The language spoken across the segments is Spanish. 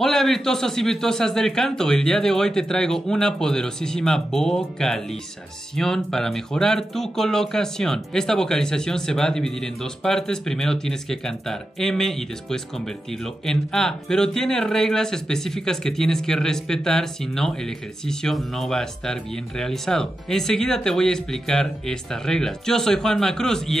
Hola virtuosos y virtuosas del canto, el día de hoy te traigo una poderosísima vocalización para mejorar tu colocación. Esta vocalización se va a dividir en dos partes, primero tienes que cantar M y después convertirlo en A, pero tiene reglas específicas que tienes que respetar, si no el ejercicio no va a estar bien realizado. Enseguida te voy a explicar estas reglas. Yo soy Juan Macruz y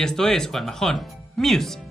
esto es Juan Majón Music.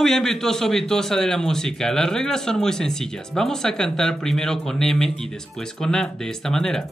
Muy bien, virtuoso, virtuosa de la música. Las reglas son muy sencillas. Vamos a cantar primero con M y después con A, de esta manera.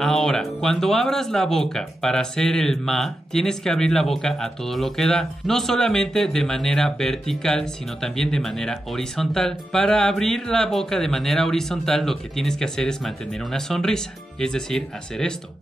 Ahora, cuando abras la boca para hacer el ma, tienes que abrir la boca a todo lo que da. No solamente de manera vertical, sino también de manera horizontal. Para abrir la boca de manera horizontal, lo que tienes que hacer es mantener una sonrisa. Es decir, hacer esto.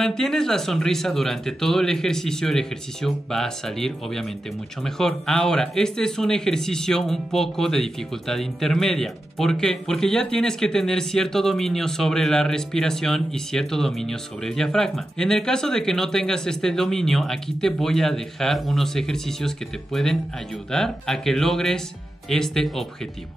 Mantienes la sonrisa durante todo el ejercicio, el ejercicio va a salir obviamente mucho mejor. Ahora, este es un ejercicio un poco de dificultad intermedia. ¿Por qué? Porque ya tienes que tener cierto dominio sobre la respiración y cierto dominio sobre el diafragma. En el caso de que no tengas este dominio, aquí te voy a dejar unos ejercicios que te pueden ayudar a que logres este objetivo.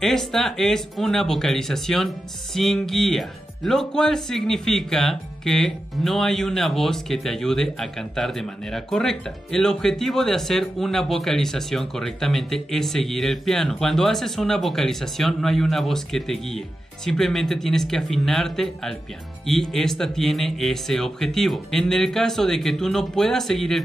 Esta es una vocalización sin guía, lo cual significa que no hay una voz que te ayude a cantar de manera correcta. El objetivo de hacer una vocalización correctamente es seguir el piano. Cuando haces una vocalización no hay una voz que te guíe. Simplemente tienes que afinarte al piano. Y esta tiene ese objetivo. En el caso de que tú no puedas seguir el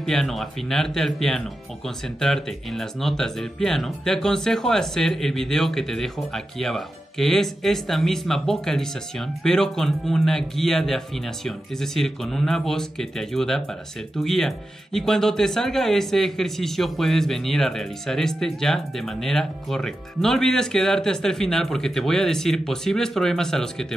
piano, afinarte al piano o concentrarte en las notas del piano, te aconsejo hacer el video que te dejo aquí abajo que es esta misma vocalización, pero con una guía de afinación, es decir, con una voz que te ayuda para ser tu guía. Y cuando te salga ese ejercicio puedes venir a realizar este ya de manera correcta. No olvides quedarte hasta el final porque te voy a decir posibles problemas a los que te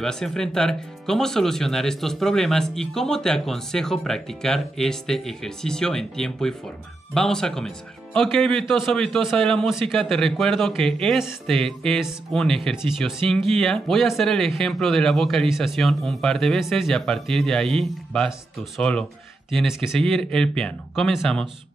vas a enfrentar, cómo solucionar estos problemas y cómo te aconsejo practicar este ejercicio en tiempo y forma. Vamos a comenzar. Ok, virtuoso, virtuosa de la música, te recuerdo que este es un ejercicio sin guía. Voy a hacer el ejemplo de la vocalización un par de veces y a partir de ahí vas tú solo. Tienes que seguir el piano. Comenzamos.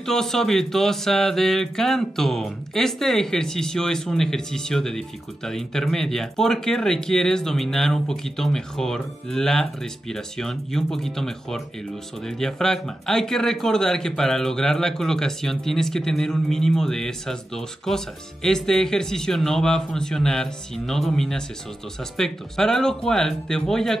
Virtuoso, virtuosa del canto. Este ejercicio es un ejercicio de dificultad intermedia porque requieres dominar un poquito mejor la respiración y un poquito mejor el uso del diafragma. Hay que recordar que para lograr la colocación tienes que tener un mínimo de esas dos cosas. Este ejercicio no va a funcionar si no dominas esos dos aspectos. Para lo cual te voy a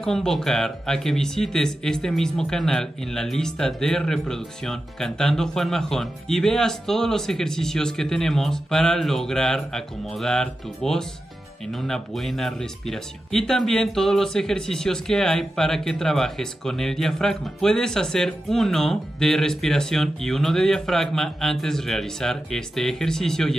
convocar a que visites este mismo canal en la lista de reproducción cantando Juan Majón y veas todos los ejercicios que tenemos para lograr acomodar tu voz en una buena respiración. Y también todos los ejercicios que hay para que trabajes con el diafragma. Puedes hacer uno de respiración y uno de diafragma antes de realizar este ejercicio y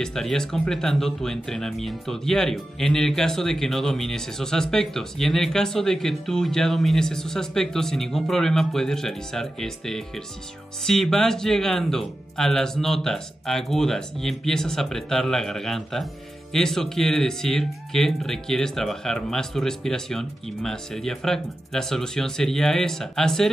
estarías completando tu entrenamiento diario. En el caso de que no domines esos aspectos y en el caso de que tú ya domines esos aspectos sin ningún problema puedes realizar este ejercicio. Si vas llegando a las notas agudas y empiezas a apretar la garganta, eso quiere decir que requieres trabajar más tu respiración y más el diafragma. La solución sería esa, hacer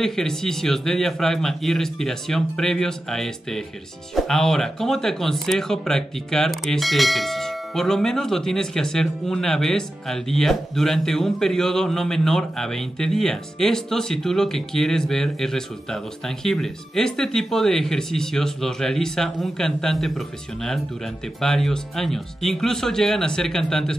ejercicios de diafragma y respiración previos a este ejercicio. Ahora, ¿cómo te aconsejo practicar este ejercicio? Por lo menos lo tienes que hacer una vez al día durante un periodo no menor a 20 días. Esto si tú lo que quieres ver es resultados tangibles. Este tipo de ejercicios los realiza un cantante profesional durante varios años. Incluso llegan a ser cantantes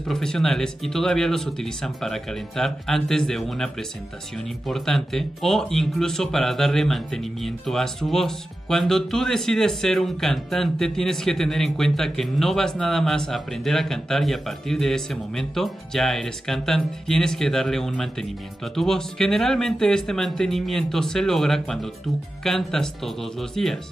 profesionales y todavía los utilizan para calentar antes de una presentación importante o incluso para darle mantenimiento a su voz. Cuando tú decides ser un cantante tienes que tener en cuenta que no vas nada más a aprender a cantar y a partir de ese momento ya eres cantante. Tienes que darle un mantenimiento a tu voz. Generalmente este mantenimiento se logra cuando tú cantas todos los días,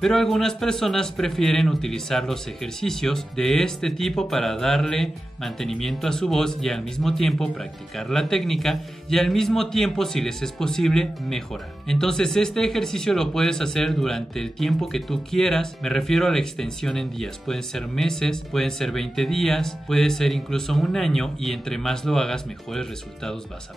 pero algunas personas prefieren utilizar los ejercicios de este tipo para darle mantenimiento a su voz y al mismo tiempo practicar la técnica y al mismo tiempo si les es posible mejorar. Entonces este ejercicio lo puedes hacer durante el tiempo que tú quieras, me refiero a la extensión en días, pueden ser meses, pueden ser 20 días, puede ser incluso un año y entre más lo hagas mejores resultados vas a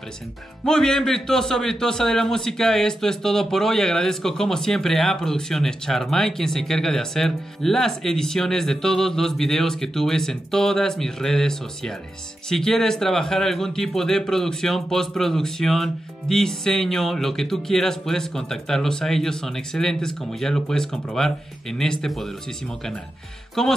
presentar. Muy bien, virtuoso, virtuosa de la música, esto es todo por hoy, agradezco como siempre a Producciones Charmai quien se encarga de hacer las ediciones de todos los videos que tú ves en todas mis sociales. Si quieres trabajar algún tipo de producción, postproducción, diseño, lo que tú quieras, puedes contactarlos a ellos, son excelentes como ya lo puedes comprobar en este poderosísimo canal. Como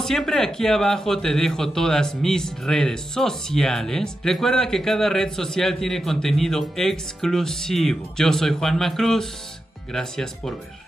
siempre aquí abajo te dejo todas mis redes sociales. Recuerda que cada red social tiene contenido exclusivo. Yo soy Juan Macruz, gracias por ver.